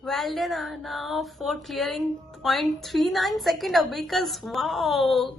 Well done, uh, Anna, for clearing 0.39 second uh, abacus. Wow.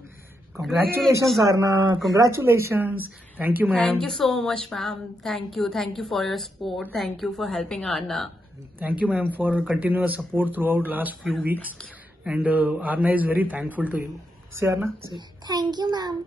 Congratulations, Arna. Congratulations. Thank you, ma'am. Thank you so much, ma'am. Thank you. Thank you for your support. Thank you for helping Anna. Thank you, ma'am, for continuous support throughout last few weeks. And uh, Arna is very thankful to you. Say, Arna. Say. Thank you, ma'am.